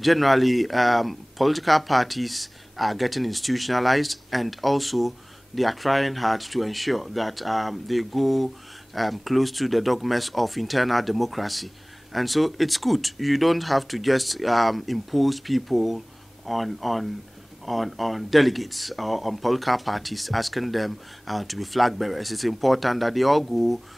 generally um, political parties are getting institutionalized and also they are trying hard to ensure that um, they go um, close to the dogmas of internal democracy. And so it's good. You don't have to just um, impose people on on on, on delegates or on political parties, asking them uh, to be flag bearers. It's important that they all go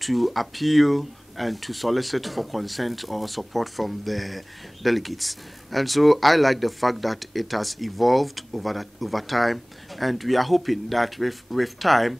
to appeal and to solicit for consent or support from the delegates. And so I like the fact that it has evolved over that, over time, and we are hoping that with with time,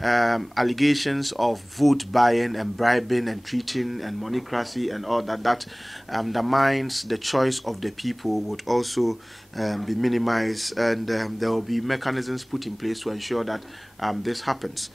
um, allegations of vote buying and bribing and treating and monocracy and all that that undermines the choice of the people would also um, be minimized, and um, there will be mechanisms put in place to ensure that um, this happens.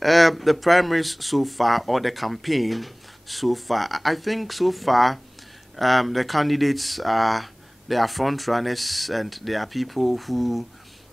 Uh, the primaries so far, or the campaign so far, I think so far um, the candidates are they are front runners and they are people who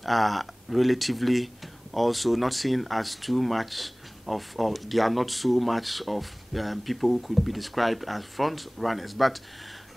are relatively also not seen as too much of, or they are not so much of um, people who could be described as front runners. But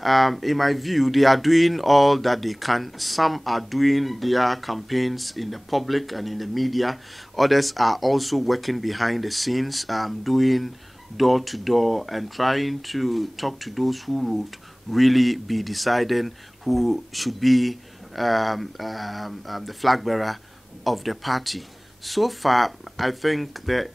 um, in my view, they are doing all that they can. Some are doing their campaigns in the public and in the media. Others are also working behind the scenes, um, doing door to door and trying to talk to those who would really be deciding who should be um, um, um the flag bearer of the party. So far, I think that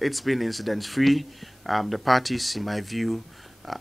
it's been incident free. Um, the parties, in my view,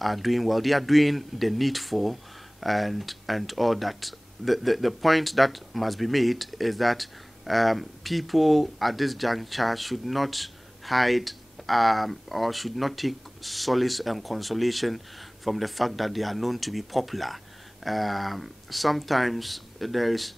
are doing well. They are doing the needful and and all that. The, the, the point that must be made is that um, people at this juncture should not hide um, or should not take solace and consolation from the fact that they are known to be popular. Um, sometimes there is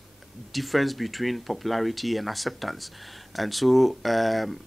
difference between popularity and acceptance. And so um,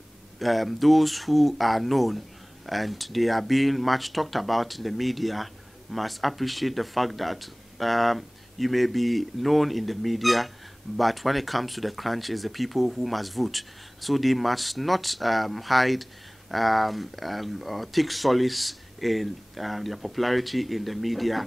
um, those who are known and they are being much talked about in the media must appreciate the fact that um, you may be known in the media, but when it comes to the crunch, is the people who must vote. So they must not um, hide um, um, take solace in uh, their popularity in the media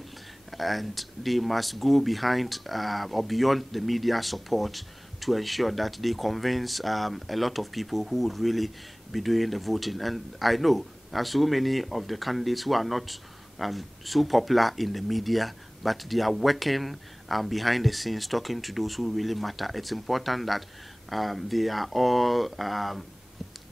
and they must go behind uh, or beyond the media support to ensure that they convince um, a lot of people who would really be doing the voting. And I know there are so many of the candidates who are not um, so popular in the media, but they are working um, behind the scenes, talking to those who really matter. It's important that um, they are all um,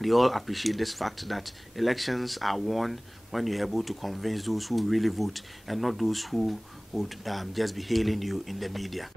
they all appreciate this fact that elections are won when you're able to convince those who really vote and not those who would um, just be hailing you in the media.